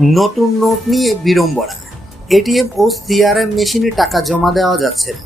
নতুন নোট নিয়ে বিড়ম্বনা। এটিএম ও সিআরএম মেশিনে টাকা জমা দেওয়া যাচ্ছে না।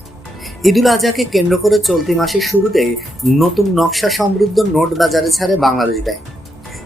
ঈদুল আজহাকে কেন্দ্র করে চলতি মাসের শুরুতে নতুন নকশা সমৃদ্ধ নোট বাজারে ছাড়ে বাংলাদেশ ব্যাংক।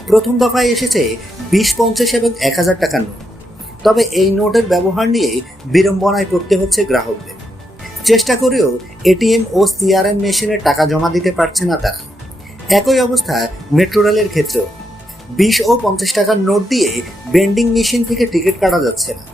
প্রথম দফায় এসেছে বিশ, পঞ্চাশ এবং এক হাজার টাকার নোট। তবে এই নোটের ব্যবহার নিয়ে বিড়ম্বনায় পড়তে হচ্ছে গ্রাহকদের। চেষ্টা করেও এটিএম ও সিআরএম মেশিনে টাকা জমা দিতে পারছে না তারা। একই অবস্থা মেট্রো রেলের ক্ষেত্রেও। বিশ ও পঞ্চাশ টাকার নোট দিয়ে বেন্ডিং মেশিন থেকে টিকিট কাটা যাচ্ছে না।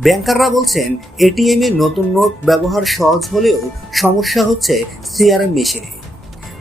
ব্যাংকাররা বলছেন এটিএম এ নতুন নোট ব্যবহার সহজ হলেও সমস্যা হচ্ছে সিআরএম মেশিনে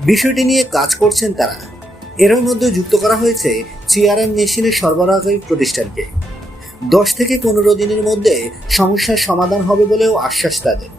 বিষয়টি নিয়ে কাজ করছেন তারা। এরই মধ্যে যুক্ত করা হয়েছে সিআরএম মেশিনের সরবরাহকারী প্রতিষ্ঠানকে। দশ থেকে পনেরো দিনের মধ্যে সমস্যার সমাধান হবে বলেও আশ্বাস তাদের।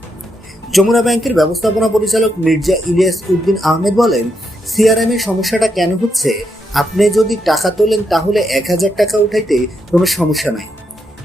যমুনা ব্যাংকের ব্যবস্থাপনা পরিচালক মির্জা ইলিয়াস উদ্দিন আহমেদ বলেন সিআরএম এর সমস্যাটা কেন হচ্ছে আপনি যদি টাকা তোলেন তাহলে এক হাজার টাকা উঠাইতে কোনো সমস্যা নাই।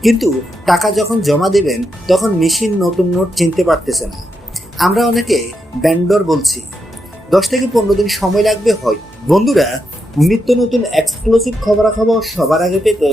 কিন্তু টাকা যখন জমা দেবেন, তখন মেশিন নতুন নোট চিনতে পারতেছে না। আমরা অনেকে ব্যান্ডর বলছি, দশ থেকে পনেরো দিন সময় লাগবে হয়। বন্ধুরা, নিত্য নতুন এক্সক্লুসিভ খবরাখবর সবার আগে পেতে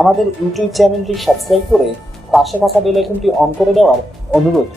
আমাদের ইউটিউব চ্যানেলটি সাবস্ক্রাইব করে পাশে থাকা বেল আইকনটি অন করে দেওয়ার অনুরোধ।